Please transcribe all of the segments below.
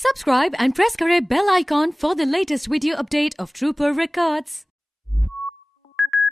Subscribe and press kare bell icon for the latest video update of Trooper Records.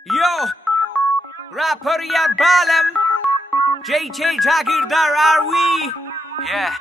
Yo, rapper ya balam, JJ Jagirdar are we? Yeah.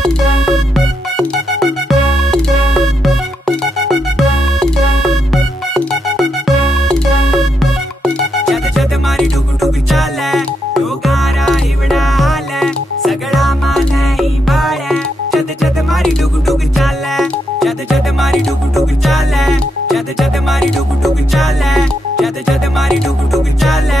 जद मारी डुग डुग चाले जद जद मारी डुग डुग चाले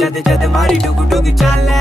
जद जद मारी डुग डुग चाले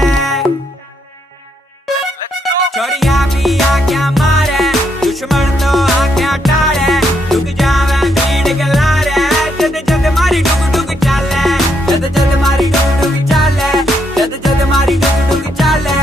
छोरिया भी आज्ञा मारे, दुश्मन तो आज्ञा टाड़े डुग जावे भीड़ गलारे, जद जद मारी डुग डुग चाले जद जद मारी डुग डुग चाले जद जद मारी डुग डुग चाले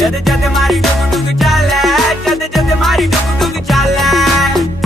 जद जद मारी डुग डुग चाले जद जद मारी डुग डुग चाले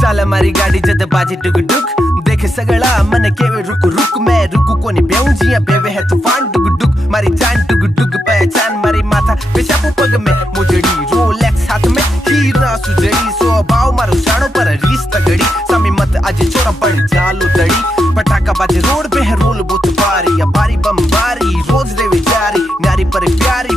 चाल मारी गाडी जद बाजे डुग डुग देख सगळा मन केवे रुक रुक मैं रुकू, कोनी बेऊ जिया बेवे है तूफ़ान, डुग डुग, मारी जान, डुग डुग, पहचान, मारी माथा, पेशाबू पग में, मुजड़ी, रोलेक्स हाथ में हीरा सुजड़ी, स्वभाव मारो शाणो पर रीस तगड़ी, समी मत आज छोरा पड़ जालो दड़ी पटाखा बाजे रोड पे है रोल बुत पारी या बारी बम बारी, रोज देवे जारी, नारी पर प्यारी,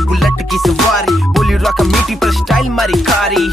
बुलेट की सवारी, बोली रॉक मीठी पर स्टाइल मारी कारी।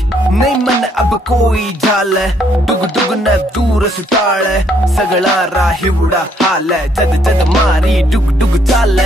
कोई जाल। डुग डुग न दूर सुटाल। सगला राही राहिवडा हाल। जद जद मारी डुग डुग चाल।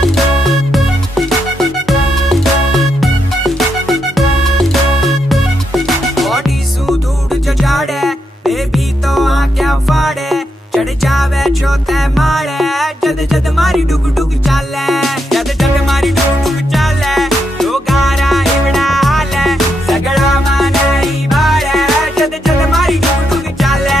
चौथे माड़े जद जद मारी डुग डुग चाले जद जद मारी डुग डुग चाले तो गारा इवड़ा हाले सगड़ा माने ही। बाड़े जद जद मारी डुग डुग चाले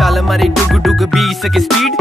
चाल मारी डुग डुग बीस की स्पीड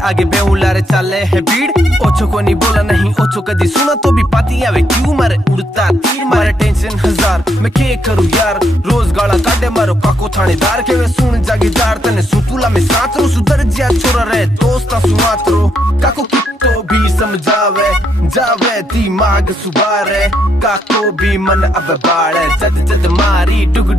आगे बेहू लारे चाले है भीड़। ओछो को नहीं बोला नहीं, ओछो कदी सुना तो भी पाती आवे क्यों मारे? उड़ता तीर मारे, टेंशन हज़ार। मैं के करूँ यार? रोज गाला काटे मारो, काको थानेदार के वे सुन जागीदार तने सुतुला में साथ रो, सुधर जिया छोरा रे, दोस्ता सुमात्रो काको कितो भी समझावे, जावे, दिमाग सुबारे। काको भी मन अब बाड़े, जद जद मारी डुग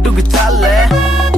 डुग चाले।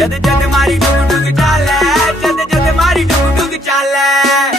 जद जद मारी डुग डुग चाले जद जद मारी डुग डुग चाले।